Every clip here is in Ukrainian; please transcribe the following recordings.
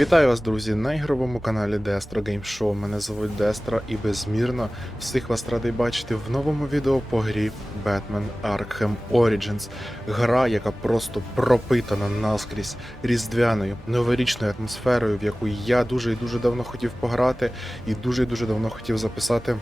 Вітаю вас, друзі, на ігровому каналі Destro Game Show. Мене звуть Дестро і безмірно всіх вас радий бачити в новому відео по грі Batman Arkham Origins. Гра, яка просто пропитана наскрізь різдвяною новорічною атмосферою, в яку я дуже і дуже давно хотів пограти, і дуже і дуже давно хотів записати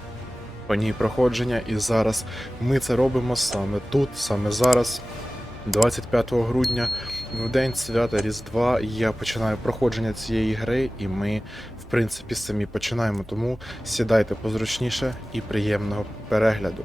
по ній проходження. І зараз ми це робимо саме тут, саме зараз. 25 грудня, в день свята Різдва, я починаю проходження цієї гри, і ми, в принципі, самі починаємо. Тому сідайте позручніше і приємного перегляду.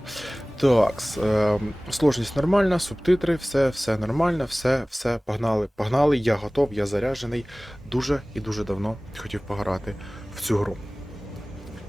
Так, е, сложність нормальна, субтитри, все, все нормально, все, все, погнали. Погнали, я готов, я заряджений. Дуже і дуже давно хотів пограти в цю гру.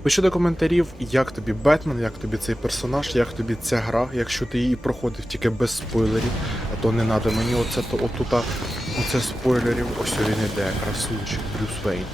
Пиши до коментарів, як тобі Бетмен, як тобі цей персонаж, як тобі ця гра, якщо ти її проходив тільки без спойлерів, а то не треба мені оце то отута, оце спойлерів. Ось він іде, красунчик, Брюс Вейн.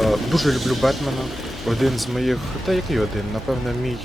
Е, дуже люблю Бетмена. Один з моїх. Та який один? Напевне, мій.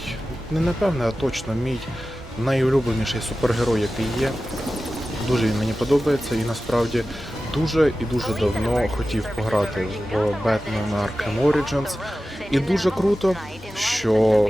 Не напевне, а точно мій найулюбленіший супергерой, який є. Дуже він мені подобається і насправді дуже і дуже давно хотів пограти в Batman Arkham Origins. І дуже круто, що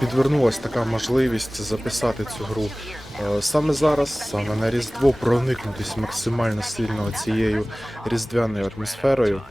підвернулася така можливість записати цю гру е, саме зараз, саме на Різдво, проникнутися максимально сильно цією різдвяною атмосферою.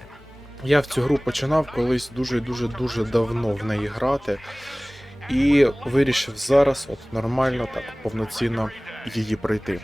Я в цю гру починав колись дуже дуже дуже давно в неї грати. І вирішив зараз, от нормально, так повноцінно її пройти.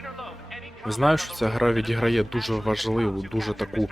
Знаю, що ця гра відіграє дуже важливу, дуже таку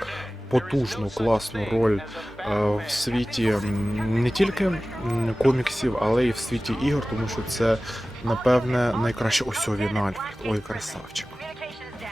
потужну, класну роль е, в світі не тільки коміксів, але й в світі ігор, тому що це, напевне, найкраще ось він Альфред. Ой, красавчик.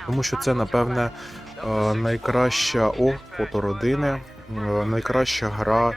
Тому що це, напевне, е, найкраща о, фото родини, е, найкраща гра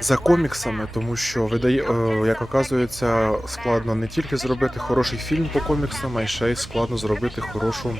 за коміксами, тому що видає, як оказується, складно не тільки зробити хороший фільм по коміксам, а й ще й складно зробити хорошу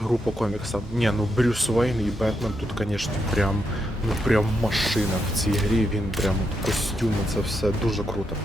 гру по коміксам. Ні, ну Брюс Уейн і Бетмен тут, звісно, прям, ну прям машина в цій грі. Він прям костюми, це все дуже круто.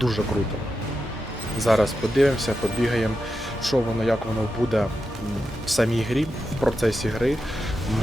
Дуже круто. Зараз подивимося, побігаємо, що воно, як воно буде в самій грі, в процесі гри.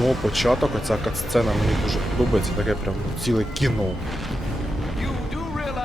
Ну, початок, оця катсцена мені дуже подобається, таке прям ну, ціле кіно.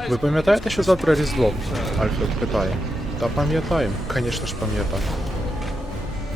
Ви пам'ятаєте, що завтра Різдво? Альфред питає. Та пам'ятаємо, звісно ж пам'ятаю.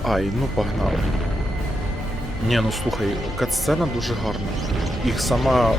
Ай, ну погнали. Ні, ну слухай, катсцена дуже гарна. Їх сама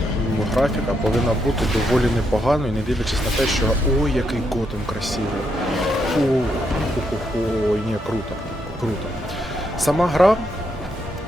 графіка повинна бути доволі непоганою, не дивлячись на те, що ой, який Готем красивий. Ой, ні, круто, круто. Сама гра,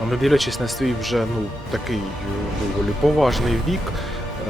не дивлячись на свій вже ну, такий е, доволі поважний вік,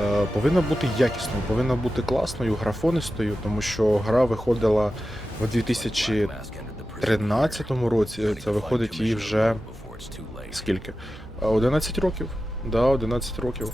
е, повинна бути якісною, повинна бути класною, графонистою, тому що гра виходила в 2013 році. Це виходить їй вже скільки? 11 років. Да, 11 років.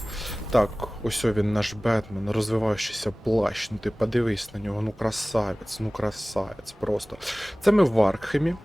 Так, ось він наш Бетмен, розвиваючийся плащ. Ну ти подивись на нього, ну красавець, ну красавець просто. Це ми в Аркхемі,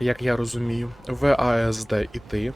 як я розумію. В АСД іти.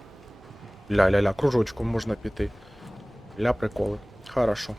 Ля-ля-ля, кружочком можна піти. Ля приколи. Хорошо.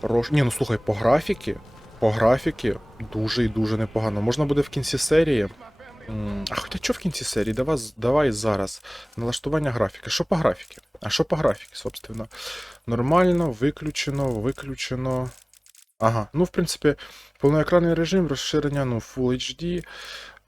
Хорош. Ні, ну слухай, по графіки. По графіки дуже і дуже непогано. Можна буде в кінці серії. А хоча що в кінці серії? Давай, давай зараз. Налаштування графіки. Що по графіки? А що по графіки, собственно? Нормально, виключено, виключено. Ага, ну, в принципі, повноекранний режим, розширення, ну, Full HD,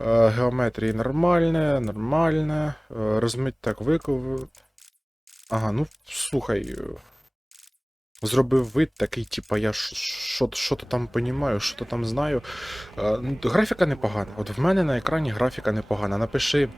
е, геометрії нормальне, нормальне, е, розмить так виков. Ага, ну слухай. Зробив вид такий, типа, я що- що-то там понімаю, що-то там знаю. Е, ну, Графіка непогана. От в мене на екрані графіка непогана. Напиши,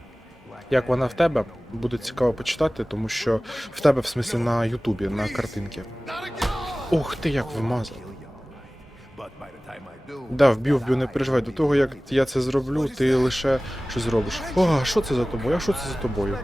як вона в тебе. Буде цікаво почитати, тому що в тебе, в смислі, на Ютубі, на картинки. Ух ти, як вмазав. Да, вб'ю, вб'ю, не переживай. До того, як я це зроблю, ти лише щось зробиш. О, що це за тобою? А що це за тобою?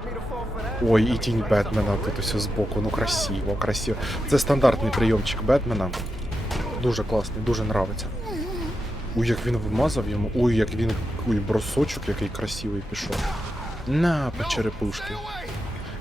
Ой, і тінь Бетмена тут ось збоку. Ну красиво, красиво. Це стандартний прийомчик Бетмена. Дуже класний, дуже нравиться. Ой, як він вмазав йому. Ой, як він. Ой, бросочок, який красивий пішов. На, по черепушки.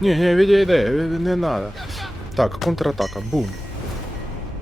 Ні, ні, відійде, не надо. Так, контратака, бум.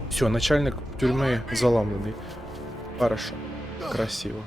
Все, начальник тюрми заламлений. Хорошо. Красиво.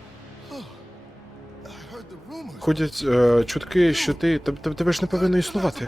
Ходять е, чутки, що ти. Тебе, тебе- ж не повинно існувати.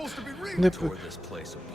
Не...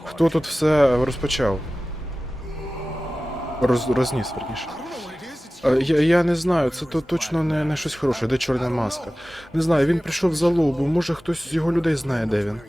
Хто тут все розпочав? Роз, розніс, верніше. Е, Я, я не знаю, це то точно не, не щось хороше, де чорна маска. Не знаю, він прийшов за лобу, може хтось з його людей знає, де він.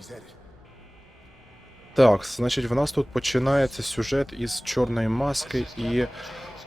Так, значить, в нас тут починається сюжет із чорної маски і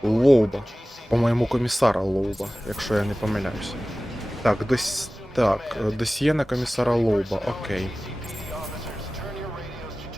Лоуба. По-моєму, комісара Лоуба, якщо я не помиляюся. Так, дос... так, е, досьє на комісара Лоуба, окей.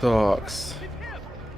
Такс.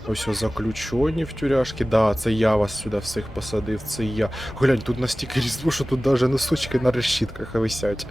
Ось заключені в тюряшки. Да, це я вас сюди всіх посадив, це я. Глянь, тут настільки різдво, що тут навіть носочки на решітках висять.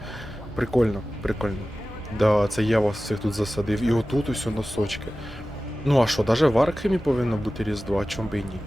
Прикольно, прикольно. Да, це я вас всіх тут засадив. І отут ось носочки. Ну а що, навіть в Аркхемі повинно бути різдво, а чом би і ні.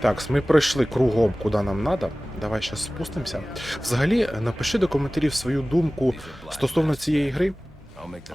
Так, ми пройшли кругом, куди нам треба. Давай зараз спустимося. Взагалі, напиши до коментарів свою думку стосовно цієї гри,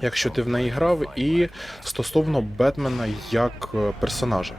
якщо ти в неї грав, і стосовно Бетмена як е, персонажа.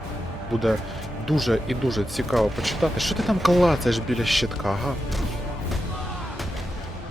Буде дуже і дуже цікаво почитати. Що ти там клацаєш біля щитка, ага?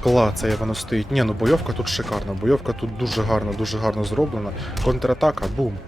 Клацає воно стоїть. Ні, ну бойовка тут шикарна. Бойовка тут дуже гарно, дуже гарно зроблена. Контратака, бум.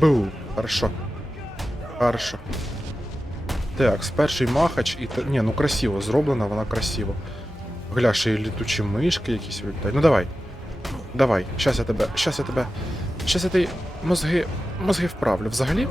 Бум. Хорошо. Хорошо. Так, перший махач і. Ні, ну красиво зроблена, вона красиво. Гля, й літучі мишки якісь вилітають. Ну давай. Давай, щас я тебе. Щас я тебе. Щас я ти мозги. мозги вправлю. Взагалі.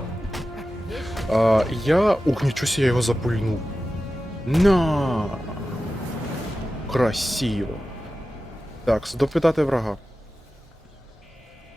А, я. Ух, себе, я його запульнув. На. Красиво. Так, допитати врага.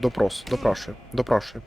Допрос, допрашую, допрашую.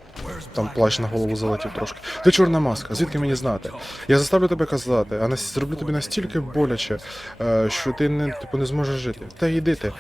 Там плащ на голову залетів трошки. Ти чорна маска, звідки мені знати? Я заставлю тебе казати, а нас зроблю тобі настільки боляче, е, що ти не типу не зможеш жити. Та йди ти.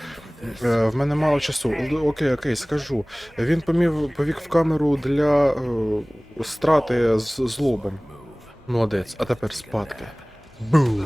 Е, В мене мало часу. Окей, окей, скажу. Він помів повік в камеру для е, страти з злобом. Молодець, а тепер спадки. Бу.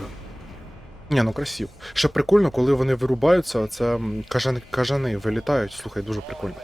Ні, ну красиво. Ще прикольно, коли вони вирубаються, це кажани, кажани вилітають. Слухай, дуже прикольно.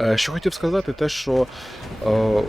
Е, Що хотів сказати, те, що е,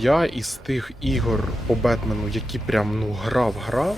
я із тих ігор по Бетмену, які прям ну грав, грав,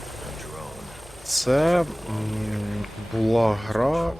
це була гра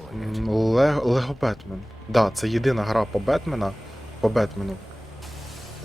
Лего, Бетмен. Да, це єдина гра по Бетмена, по Бетмену,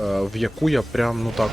е, в яку я прям ну так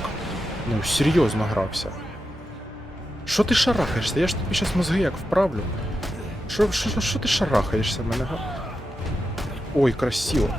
ну серйозно грався. Що ти шарахаєшся? Я ж тобі зараз мозги як вправлю. Що ти шарахаєшся мене? Ой, красиво.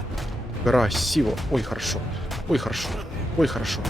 Красиво. Ой, хорошо. Ой, хорошо. Ой, хорошо.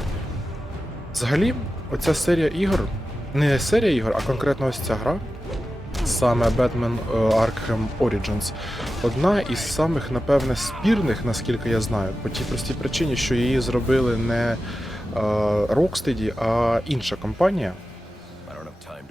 Взагалі, оця серія ігор, не серія ігор, а конкретно ось ця гра, саме Batman е, Arkham Origins, одна із самих, напевне, спірних, наскільки я знаю, по тій простій причині, що її зробили не е, Rocksteady, а інша компанія.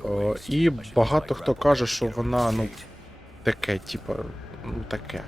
Е, І багато хто каже, що вона, ну, таке, типу, ну таке.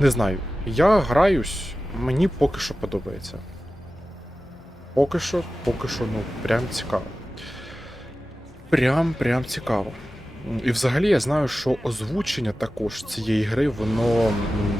Не знаю. Я граюсь, мені поки що подобається. Поки що, поки що, ну, прям цікаво. Прям, прям цікаво. І взагалі я знаю, що озвучення також цієї гри, воно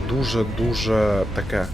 дуже-дуже таке.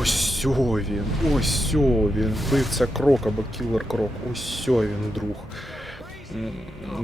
Ось він, ось він, вбивця крок або кілер крок, ось він, друг.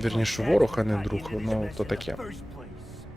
Вірніше, ворог, а не друг, ну то таке.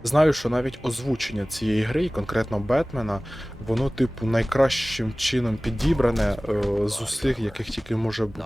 Знаю, що навіть озвучення цієї гри, і конкретно Бетмена, воно, типу, найкращим чином підібране е, з усіх, яких тільки може бути.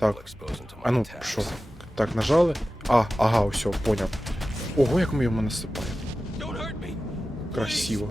Так. А ну, що? Так, нажали. А, ага, все, поняв. Ого, як ми йому насипаємо. Красиво.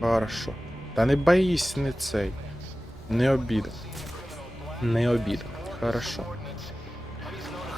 Хорошо. Та не боїсь, не цей. Не обіда. Не обіда. Хорошо.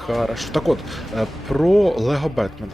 Хорошо. Так от, е, про Лего Бетмена.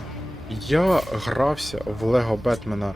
Я грався в Лего Бетмена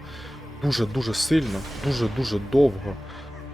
дуже-дуже сильно, дуже-дуже довго,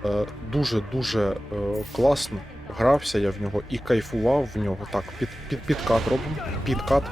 е, дуже-дуже е, класно. Грався я в нього і кайфував в нього. Так, під, під, підкат робимо. Підкат.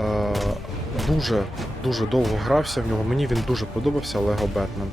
Е, дуже дуже довго грався в нього. Мені він дуже подобався Лего Бетмен.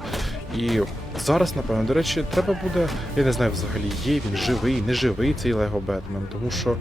І зараз, напевно, до речі, треба буде. Я не знаю взагалі, є він живий, не живий цей Лего Бетмен, тому що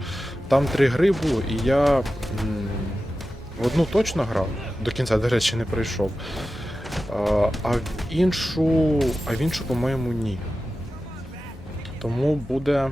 там три гри було, і я в одну точно грав, до кінця, до речі, не пройшов. А, а в іншу. А в іншу, по-моєму, ні. Тому буде.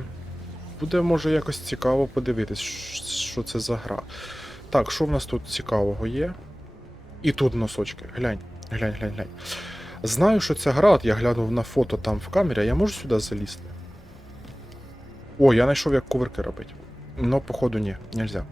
Буде, може, якось цікаво подивитись, що це за гра. Так, що в нас тут цікавого є? І тут носочки. Глянь, глянь, глянь, глянь. Знаю, що ця гра, от я глянув на фото там в камері, а я можу сюди залізти? О, я знайшов, як кувирки робити. Ну, походу, ні, нельзя.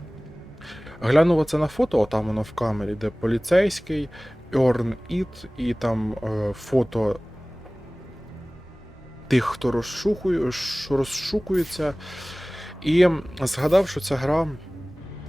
Глянув оце на фото, отам воно в камері, де поліцейський, Earn It, і там е, фото тих, хто розшукує, розшукується. І згадав, що ця гра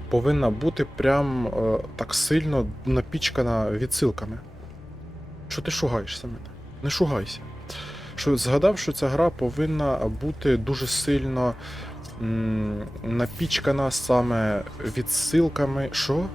повинна бути прям е, так сильно напічкана відсилками. Що ти шугаєшся мене? Не шугайся. Що, згадав, що ця гра повинна бути дуже сильно напічкана саме відсилками. Що?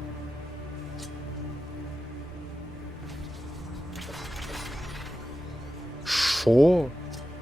Що?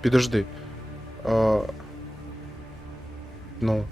Підожди. А... Ну.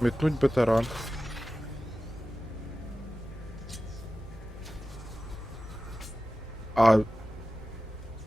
Метнуть бета-ранг. А.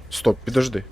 Стоп, підожди.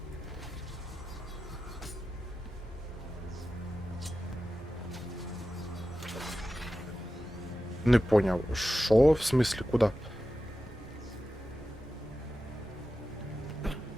Не поняв. Що? В смислі, куди?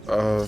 Е...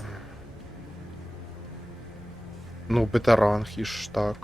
Ну, бета-ранг і ж так.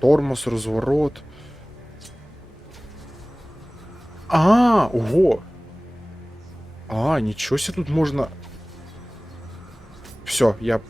Тормоз, розворот. А, ого. А, нічого себе тут можна. Все, я.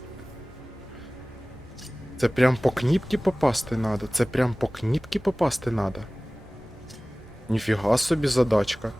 Це прям по кніпки попасти надо. Це прям по кніпки попасти надо. Ніфіга собі задачка.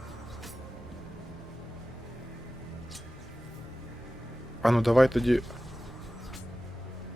А ну давай тоді.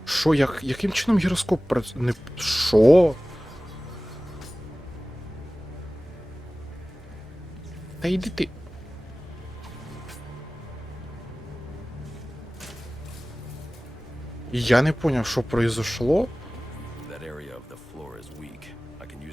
Що, як, яким чином гіроскоп працює? Не... Що? Та йди ти.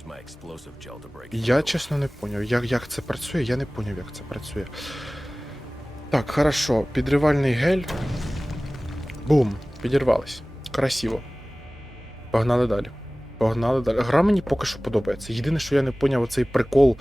My explosive gel to break Я чесно не поняв, як, як це працює, я не поняв, як це працює. Так, хорошо, підривальний гель. Бум, підірвались. Красиво. Погнали далі. Погнали далі. Гра мені поки що подобається. Єдине, що я не поняв, оцей прикол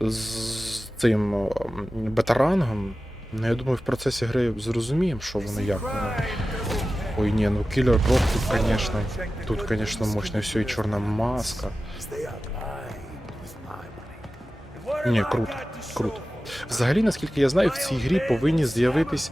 з цим м, бетарангом. Ну, я думаю, в процесі гри зрозуміємо, що воно як воно. Ой, ні, ну Killer Croc тут, конечно, тут, конечно, мощно. Все, і чорна маска. Ні, круто, круто. Взагалі, наскільки я знаю, в цій грі повинні з'явитись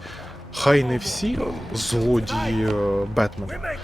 хай не всі злодії е, Бетмена.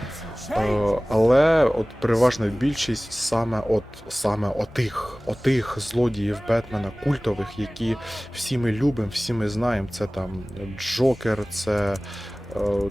Е, але от переважна більшість саме от саме отих, отих злодіїв Бетмена, культових, які всі ми любимо, всі ми знаємо. Це там Джокер, це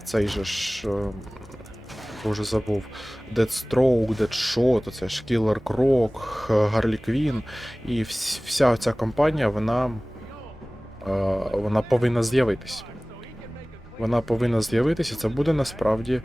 цей же ж. е, Боже забув. Deathstroke, Deadshot, оце ж Killer Croc, Гарлі Квін. І вся ця компанія, вона, е, вона повинна з'явитись. Вона повинна з'явитися, це буде насправді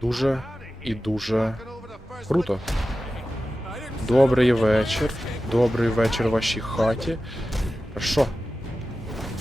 дуже і дуже круто. Добрий вечір. Добрий вечір вашій хаті. Хорошо.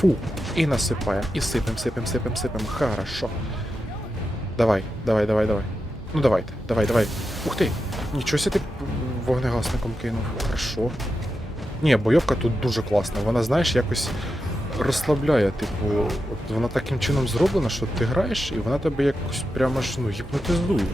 Фу. І насипаємо. І сипем, сипем, сипем, сипем. Хорошо. Давай, давай, давай, давай. Ну давайте, давай, давай. Ух ти! Нічого себе ти вогнегасником кинув. Хорошо. Ні, бойовка тут дуже класна. Вона, знаєш, якось розслабляє, типу, от вона таким чином зроблена, що ти граєш, і вона тебе якось прямо аж ну, гіпнотизує.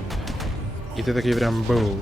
І ти такий прям бив.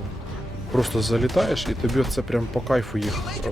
Просто залітаєш, і тобі це прям по кайфу їх е,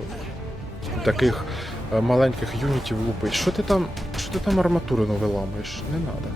таких маленьких юнітів лупить. Що ти там. Що ти там арматурину виламуєш? Не надо.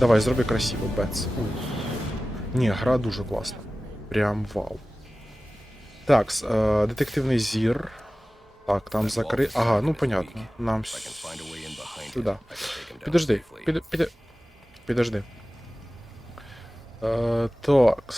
Давай, зроби красиво. Уф. Ні, гра дуже класна. Прям вау. Так, е, детективний зір. Так, там закри. Ага, ну понятно. Нам сюди. Підожди, під, під, підожди. Е, так.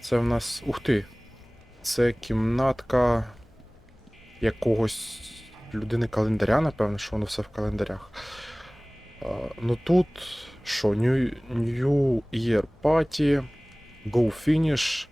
Це в нас. Ух ти. Це кімнатка якогось людини календаря, напевно, що воно все в календарях. Ну тут що, New, New Year Party, Go Finish.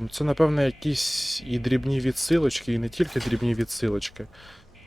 Ну, Це, напевно, якісь і дрібні відсилочки, і не тільки дрібні відсилочки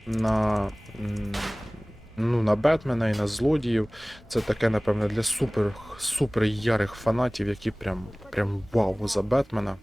на, ну, на Бетмена і на злодіїв. Це таке, напевне, для супер, супер ярих фанатів, які прям, прям вау за Бетмена.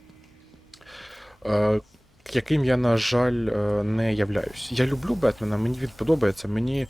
Яким я, на жаль, е, не являюсь. Я люблю Бетмена, мені він подобається. Мені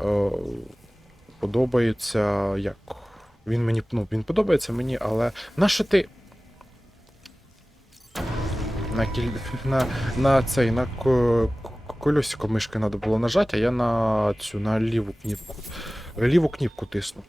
е, подобається як. Він мені ну, він подобається мені, але нащо ти. На, кіль... на, на цей на к- колесико мишки треба було нажати, а я на цю на ліву кнопку. Ліву кнопку тисну.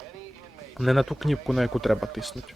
Не на ту кнопку, на яку треба тиснути.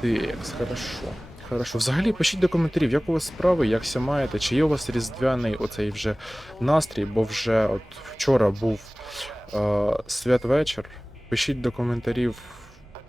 Текс, хорошо. Хорошо. Взагалі пишіть до коментарів, як у вас справи, як ся маєте, чи є у вас різдвяний оцей вже настрій, бо вже от вчора був е, святвечір. Пишіть до коментарів,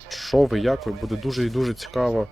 що ви, як ви, буде дуже і дуже цікаво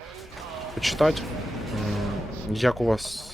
почитати, як у вас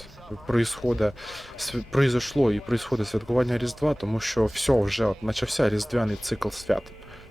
произошло і происходить святкування Різдва, тому що все, вже от почався різдвяний цикл свят.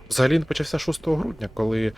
Взагалі він почався 6 грудня, коли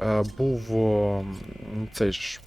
е, був о, цей ж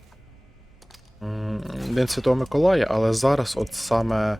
День Святого Миколая, але зараз от саме.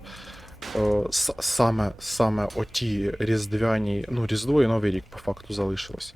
о, Саме, саме оті різдвяні, ну, Різдво і Новий рік по факту залишилось.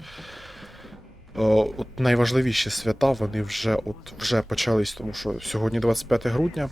О, от найважливіші свята, вони вже от вже почались, тому що сьогодні 25 грудня,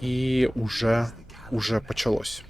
і уже, уже почалось.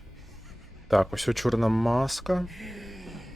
Так, ось чорна маска.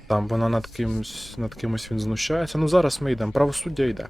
Там вона над кимось, над кимось він знущається. Ну зараз ми йдемо. Правосуддя йде.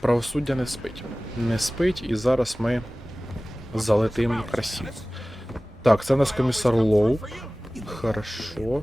Правосуддя не спить. Не спить, і зараз ми залетим красиво. Так, це у нас комісар Лоу. Хорошо.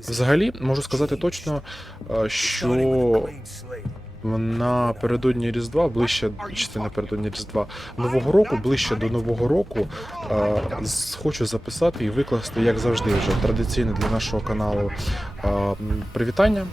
Взагалі, можу сказати точно, е, що напередодні Різдва, ближче чи напередодні Різдва, Нового року, ближче до Нового року, е, хочу записати і викласти, як завжди, вже традиційне для нашого каналу е, привітання.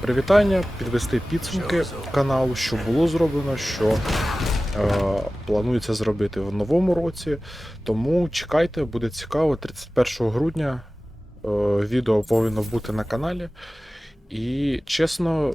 Привітання, підвести підсумки каналу, що було зроблено, що е, планується зробити в новому році. Тому чекайте, буде цікаво. 31 грудня е, відео повинно бути на каналі. І чесно,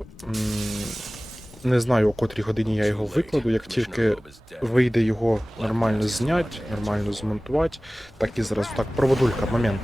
не знаю, о котрій годині я його викладу. Як тільки вийде його нормально зняти, нормально змонтувати, так і зразу. Так, проводулька, момент.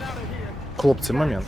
Хлопці, момент.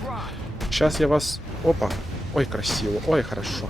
Зараз я вас. Опа. Ой, красиво, ой, хорошо.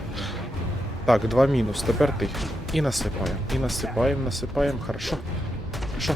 Так, два мінус, тепер ти. І насипаємо. І насипаємо, насипаємо. Хорошо. Хорошо.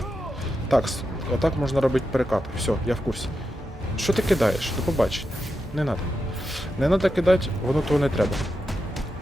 Так, отак можна робити перекат. Все, я в курсі. Що ти кидаєш? До побачення. Не надо. Не надо кидати, воно того не треба.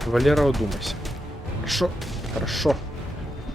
Валера, одумайся. Хорошо, хорошо.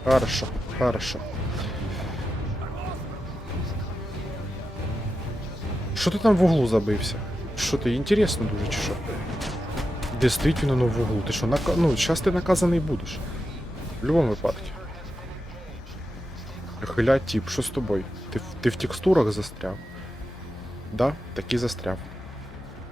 Хорошо, хорошо. Що ти там в углу забився? Що ти, інтересно дуже чи що? Действительно, ну в углу. Ти що, нака... ну, зараз ти наказаний будеш. В будь-якому випадку. Хилять тип, що з тобою? Ти, ти в текстурах застряв? Да, таки застряв.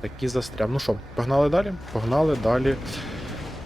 Таки застряв. Ну що, погнали далі? Погнали далі.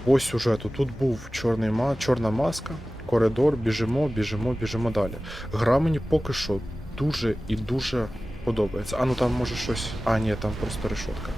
Ось сюжету. Тут був чорний ма... чорна маска, коридор, біжимо, біжимо, біжимо далі. Гра мені поки що дуже і дуже подобається. А ну там може щось. А, ні, там просто решотка.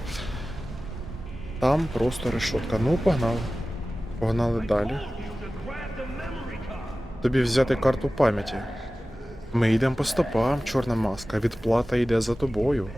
Там просто решотка. Ну, погнали. Погнали далі. Тобі взяти карту пам'яті. Ми йдемо по стопам, чорна маска. Відплата йде за тобою.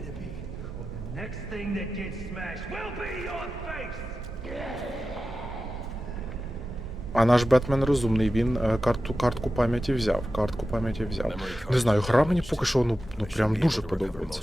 А наш Бетмен розумний, він е, карту, картку пам'яті взяв. Картку пам'яті взяв. Не знаю, гра мені поки що ну, ну прям дуже подобається.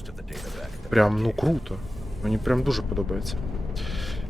Прям ну круто. Мені прям дуже подобається.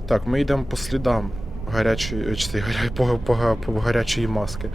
Так, ми йдемо по слідам гарячої. Чи це гаря, по, по, по гарячої маски.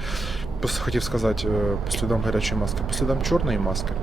Хотів сказати, е, по слідам гарячої маски. По слідам чорної маски.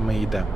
Ми йдемо.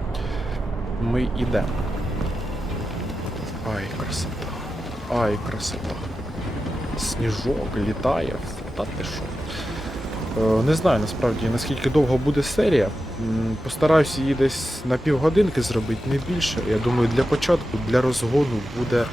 Ми йдемо. Ай, красота. Ай, красота. Сніжок літає. Та ти що? Е, Не знаю насправді наскільки довго буде серія. Постараюсь її десь на півгодинки зробити, не більше. Я думаю, для початку, для розгону буде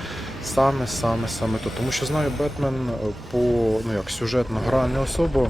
саме, саме, саме то. Тому що знаю, Бетмен е, по ну як сюжетна гра не особо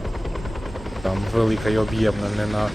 там велика і об'ємна, не на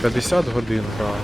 50 годин гра.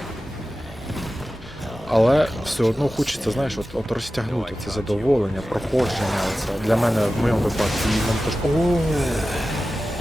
Але все одно хочеться, знаєш, от, от розтягнути це задоволення, проходження. Це для мене в моєму випадку і монтаж. О,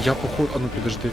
я походу. А ну підожди.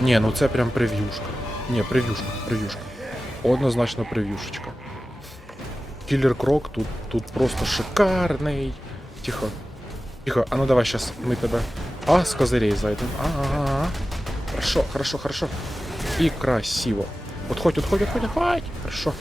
Ні, ну це прям прев'юшка. Ні, прев'юшка, прев'юшка. однозначно прев'юшечка. Кілер Крок тут, тут просто шикарний. Тихо. Тихо, а ну давай сейчас мы тебе. А, с козырей зайдем. А-а-а. Хорошо, хорошо, хорошо. И красиво. Отходь, отходь, отходь, отходь. Хорошо.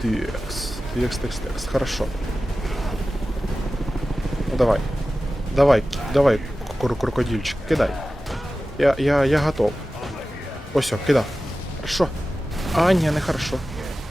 Текс, текс, текс, текс. Хорошо. Ну давай. Давай, давай, кр- крокодильчик, кидай. Я, я, я готов. Ось, кидай. Хорошо. А, ні, не хорошо.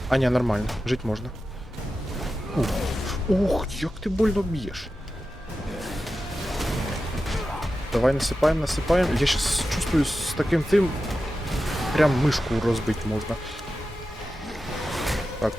А, ні, нормально. Жить можна. Ух, ух, як ти больно б'єш. Давай насипаємо, насипаємо. Я щас чувствую з таким тим. Прям мишку розбити можна. Так,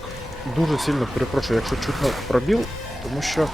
дуже сильно перепрошую, якщо чутно пробіл, тому що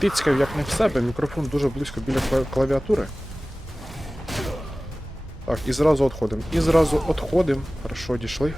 тицькав як не в себе, мікрофон дуже близько біля клавіатури. Так, і зразу відходимо. І зразу відходимо. Хорошо, дійшли.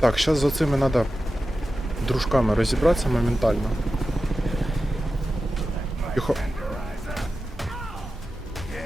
Так, зараз за цими треба дружками розібратися моментально. Тихо.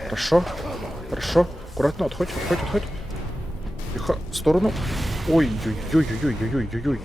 Хорошо. Хорошо. Аккуратно, отходь, отходь, отходь. Тихо, в сторону. Ой-ой-ой-ой-ой-ой-ой-ой.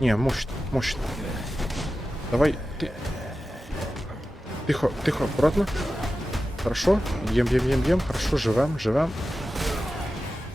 Не, мощно, мощно. Давай, ты... Тихо, тихо, аккуратно. Хорошо. Ем, ем, ем, ем. Хорошо, живем, живем.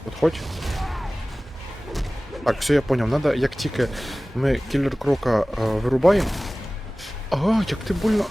Отходь. Так, все, я понял. Надо, як тільки ми кілер крока е, вирубаємо. Ага, як ти больно.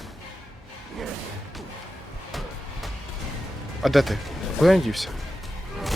А де ти? Куди він дівся?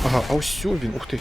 Ага, а ось він, ух ти.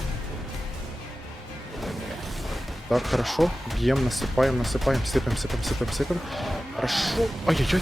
Так, хорошо. Б'ємо, насипаємо, насипаємо, сипем, сипем, сипем, сипем. Хорошо. Ай-яй-яй.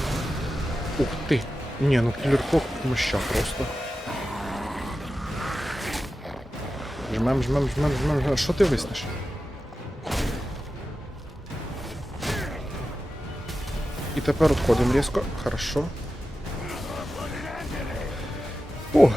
Ух ти. Не, ну кілер крок моща просто. Жмем, жмем, жмем, жмем, жмем. Що ти виснеш? І тепер відходимо різко. Хорошо. О,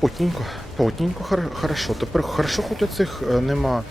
потненько, потненько, хор- хорошо. Тепер хорошо, хоч оцих е, нема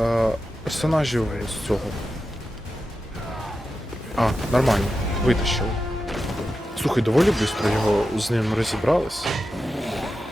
е, персонажів з цього. А, нормально, витащили. Слухай, доволі швидко його з ним розібрались.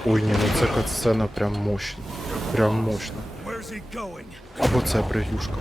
Ой, ні, ну це катсцена прям мощна. Прям going? Або це пригюшка.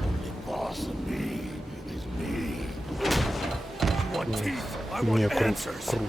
Ні, кру- круто.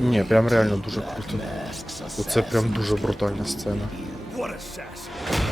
Ні, прям реально дуже круто. Оце прям дуже брутальна сцена.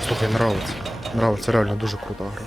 Слухай, нравиться. Нравиться, реально дуже крута гра.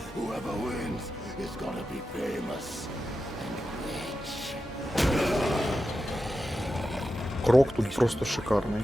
Крок тут просто шикарний.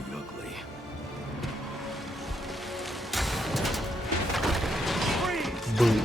Ugly.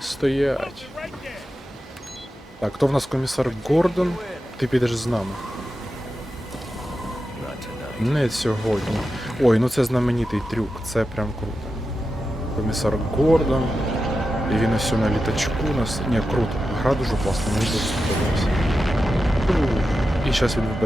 Стоять. Так, хто в нас комісар Гордон? Ти підеш з нами. Не сьогодні. Ой, ну це знаменитий трюк, це прям круто. Комісар Гордон. І він ось на літачку нас. Ні, круто. Гра дуже класна, мені дуже сподобалася. І зараз він в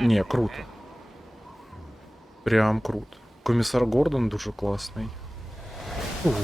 Ні, круто. Прям круто. Комісар Гордон дуже класний. Ух.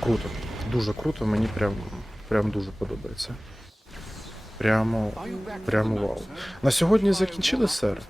Круто. Дуже круто, мені прям, прям дуже подобається. Прямо, прямо вау. На сьогодні закінчили, сер.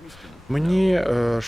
Мені е,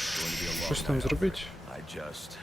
щось там зробити. I just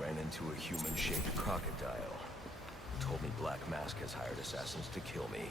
ran into a human-shaped crocodile. Told me Black Mask has hired assassins to kill me.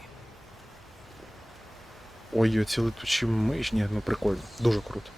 Ой, оці летучі миш. Ні, ну прикольно. Дуже круто.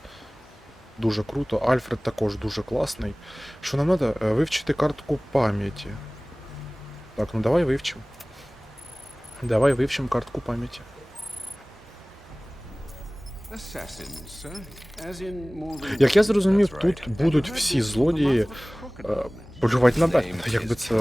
Дуже круто. Альфред також дуже класний. Що нам треба? Вивчити картку пам'яті. Так, ну давай вивчимо. Давай вивчимо картку пам'яті. Як я зрозумів, тут будуть всі злодії е, полювати на Бетмена, якби це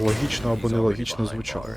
логічно або нелогічно звучало.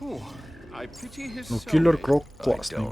Ну. Кілер Крок класний.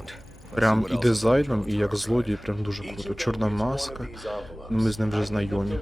Прям і дизайном, і як злодій, прям дуже круто. Чорна маска. Ну, ми з ним вже знайомі.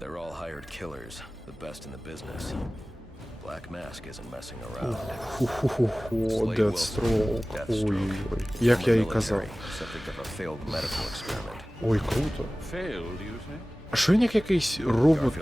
They're all hired killers, the best in the business. Black Mask isn't messing around. Ху-ху-ху, Slade Deathstroke. Ой-ой-ой. Як я і казав. Ой, круто. А що він як якийсь робот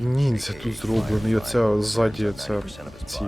ніндзя тут зроблений? Оця ззаді ця ці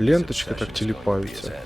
ленточки так тіліпаються.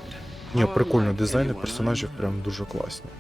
Ні, прикольно, дизайни персонажів прям дуже класні.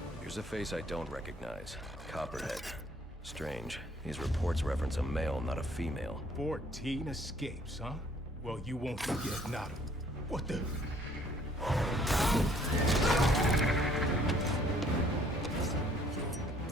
Strange. These reports reference a male, not a female. 14 escapes, huh? Well, you won't forget Nada. What the?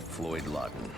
Floyd Lawton,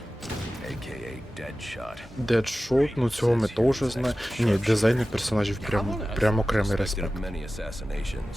aka Deadshot. Deadshot, ну цього ми теж знаємо. Ні, дизайни персонажів прям, прям окремий Suspected респект. of many assassinations.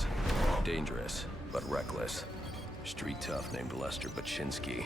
Dangerous, but reckless. Street tough named Lester Baczynski.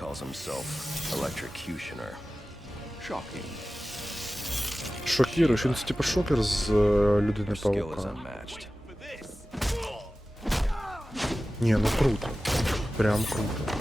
Calls himself Electrocutioner. Shocking. Шокіруєш, він це типу шокер з е, людини unmatched. Ні, ну круто. Прям круто.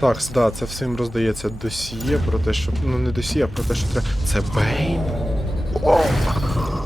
Так, да, це всім роздається досьє про те, що. Ну не досьє, а про те, що треба. Це Бейн? О!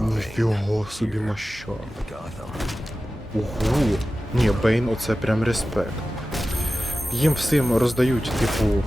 Ніфіго собі моща. Угу. Ні, Бейн оце прям респект. Їм всім роздають, типу,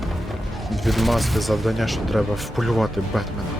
від маски завдання, що треба вполювати Бетмена.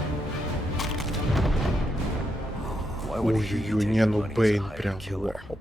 Ой-ой-ой, ні, ну Бейн прям вау.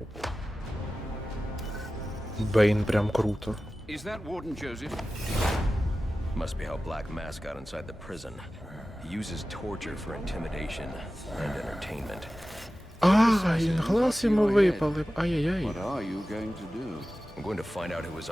Бейн прям круто. Is that Warden Joseph? Must be how Black Mask got inside the prison. He uses torture for intimidation and entertainment. А, він глаз йому випалив. Ай-яй-яй.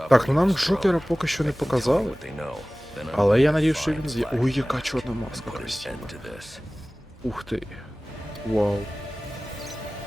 Так, ну нам Джокера поки що не показали. Але я to надіюсь, що він з'є. Ой, яка чорна маска красива. Ух ти. Вау.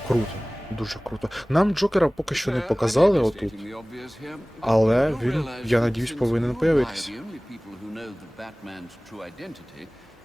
Круто. Дуже круто. Нам Джокера поки що не показали отут. Але він, я надіюсь, повинен you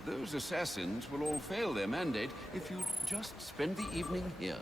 Those assassins will all fail their mandate if you'd just spend the evening here.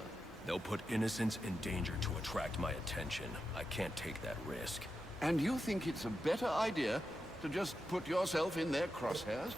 They'll put innocents in danger to attract my attention. I can't take that risk. And you think it's a better idea to just put yourself in their crosshairs?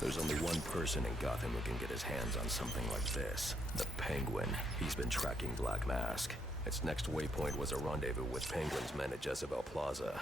There's only one person in Gotham who can get his hands on something like this. The Penguin. He's been tracking Black Mask. Its next waypoint was a rendezvous with Penguin's men at Jezebel Plaza.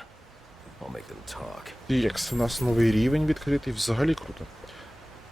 I'll make them talk. Єкс, у нас новий рівень відкритий, взагалі круто.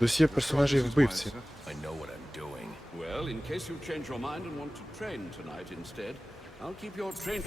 Досьє персонажів вбивці. I know what I'm doing. Well, in case you change your mind and want to train tonight instead, I'll keep your train.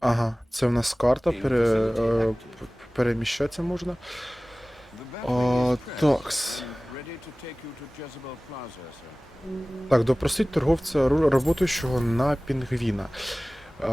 Ага, це в нас карта, пере, е, переміщатися можна. Dressed такс. Так, допросить торговця работаючого на пінгвіна.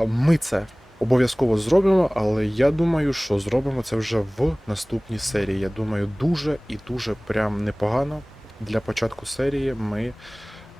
Ми це обов'язково зробимо, але я думаю, що зробимо це вже в наступній серії. Я думаю, дуже і дуже прям непогано. Для початку серії ми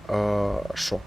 е, що?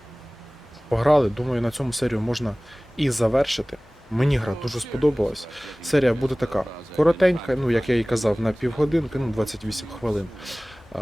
Пограли. Думаю, на цьому серію можна і завершити. Мені гра дуже сподобалась. Серія буде така коротенька, ну як я і казав, на півгодинки, ну 28 хвилин.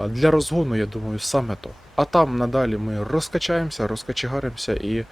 Для розгону, я думаю, саме то. А там надалі ми розкачаємося, розкачегаримося і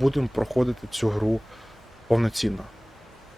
будемо проходити цю гру повноцінно.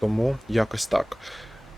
Тому якось так.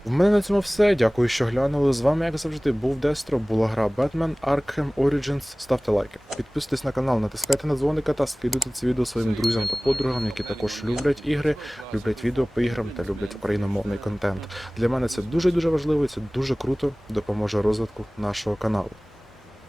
В мене на цьому все. Дякую, що глянули. З вами, як завжди, був Дестро, була гра Batman Arkham Origins. Ставте лайки, підписуйтесь на канал, натискайте на дзвоника та скидуйте це відео своїм друзям та подругам, які також люблять ігри, люблять відео по іграм та люблять україномовний контент. Для мене це дуже дуже важливо, і це дуже круто допоможе розвитку нашого каналу.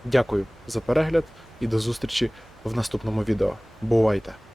Дякую за перегляд і до зустрічі в наступному відео. Бувайте!